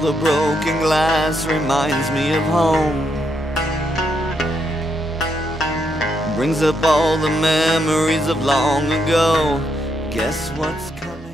the broken glass reminds me of home. Brings up all the memories of long ago. Guess what's coming?